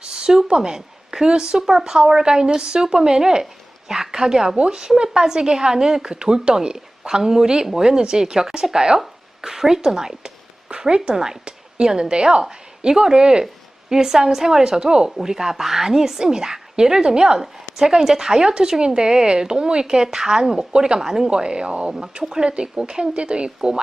슈퍼맨, 그 슈퍼 파워가 있는 슈퍼맨을 약하게 하고 힘을 빠지게 하는 그 돌덩이, 광물이 뭐였는지 기억하실까요? kryptonite, kryptonite 이었는데요. 이거를 일상생활에서도 우리가 많이 씁니다. 예를 들면 제가 이제 다이어트 중인데 너무 이렇게 단 먹거리가 많은 거예요. 막 초콜릿도 있고 캔디도 있고 뭐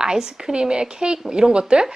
아이스크림에 케이크 뭐 이런 것들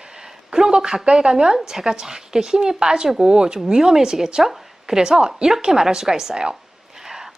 그런 거 가까이 가면 제가 쫙 이렇게 힘이 빠지고 좀 위험해지겠죠? 그래서 이렇게 말할 수가 있어요.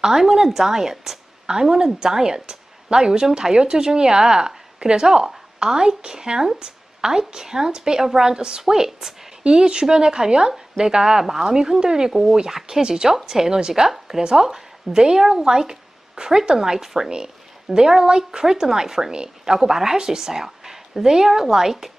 I'm on a diet. I'm on a diet. 나 요즘 다이어트 중이야. 그래서 I can't, I can't be around sweet. 이 주변에 가면 내가 마음이 흔들리고 약해지죠? 제 에너지가. 그래서 they are like kryptonite for me. They are like kryptonite for me. 라고 말을 할 수 있어요. They are like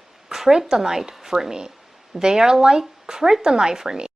kryptonite for me. They are like kryptonite for me.